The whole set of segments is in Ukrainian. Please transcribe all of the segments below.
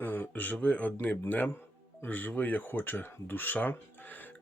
Е, Живи одним днем, живи як хоче душа,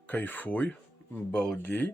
кайфуй, балдій,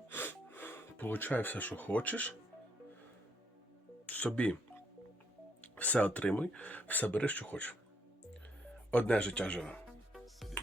получай все, що хочеш. Собі все отримуй, все бери, що хочеш. Одне життя живе.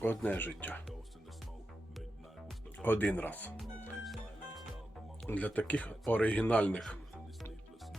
Одне життя. Один раз. Для таких оригінальних,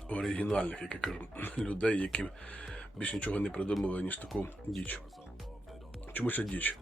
оригінальних, як я кажу, людей, які більш нічого не придумали, ніж таку діч. Чому ще діч?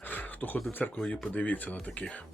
Хто ходить в церкву і подивіться на таких,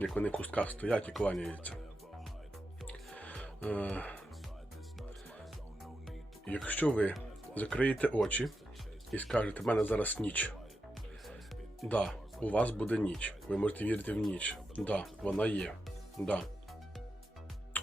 як вони в кустках стоять і кланяються. Е, Якщо ви закриєте очі і скажете, в мене зараз ніч. Да, у вас буде ніч. Ви можете вірити в ніч. Да, вона є. Да.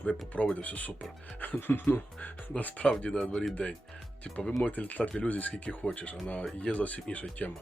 Ви попробуйте, все супер. ну, насправді на дворі день. Типа, ви можете літати в ілюзії скільки хочеш, вона є зовсім інша тема.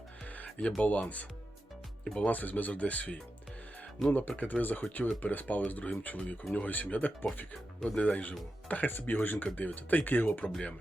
Є баланс. І баланс візьме завжди свій. Ну, наприклад, ви захотіли, переспали з другим чоловіком, в нього є сім'я, так пофіг, один день живу. Та хай собі його жінка дивиться, та які його проблеми.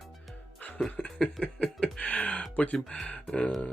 Потім е,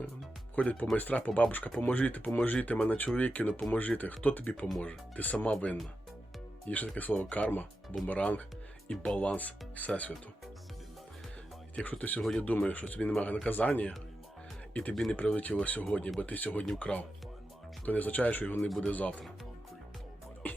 ходять по майстрах, по бабушка, поможіть, поможіть, мене чоловік кинув, поможіть. Хто тобі поможе? Ти сама винна. Є ще таке слово карма, бумеранг і баланс Всесвіту. Якщо ти сьогодні думаєш, що тобі немає наказання, і тобі не прилетіло сьогодні, бо ти сьогодні вкрав, то не означає, що його не буде завтра.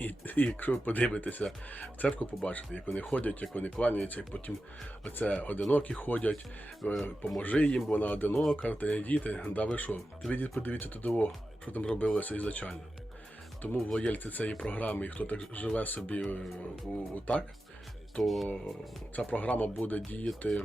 І, і якщо ви подивитеся в церкву, побачите, як вони ходять, як вони кланяються, як потім оце одинокі ходять, е, поможи їм, бо вона одинока, та діти. Да ви що? Ти відіть, подивіться туди, що там робилося ізначально. Тому в лояльці цієї програми, і хто так живе собі е, так, то ця програма буде діяти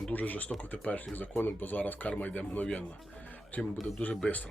дуже жорстоко в теперішніх законах, бо зараз карма йде мгновенно. Чим буде дуже швидко.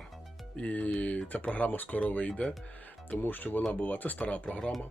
І ця програма скоро вийде, тому що вона була це стара програма.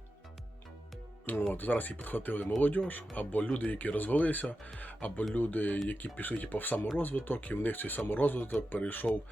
От, зараз її підхватили молодь, або люди, які розвелися, або люди, які пішли типу, в саморозвиток, і в них цей саморозвиток перейшов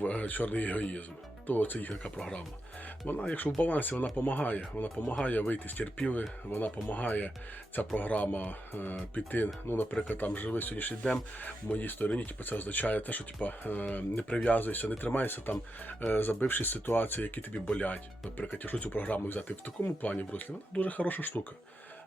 в е, чорний егоїзм. То це їх така програма. Вона, якщо в балансі, вона допомагає. Вона допомагає вийти з терпіли, вона допомагає ця програма е, піти. Ну, наприклад, там живи сьогоднішній день в моїй стороні, типу, це означає те, що типу, е, не прив'язуйся, не тримайся там, е, забивши ситуації, які тобі болять. Наприклад, якщо цю програму взяти в такому плані в руслі, вона дуже хороша штука.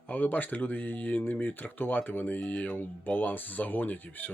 Але бачите, люди її не вміють трактувати, вони її в баланс загонять і все.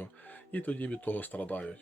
І тоді від того страдають.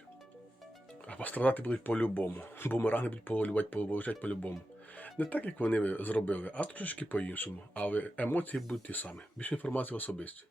А пострадати будуть по-любому. Бумеранги будуть полювати, полежать по-любому. Не так, як вони зробили, а трошечки по-іншому. Але емоції будуть ті самі. Більше інформації особисті.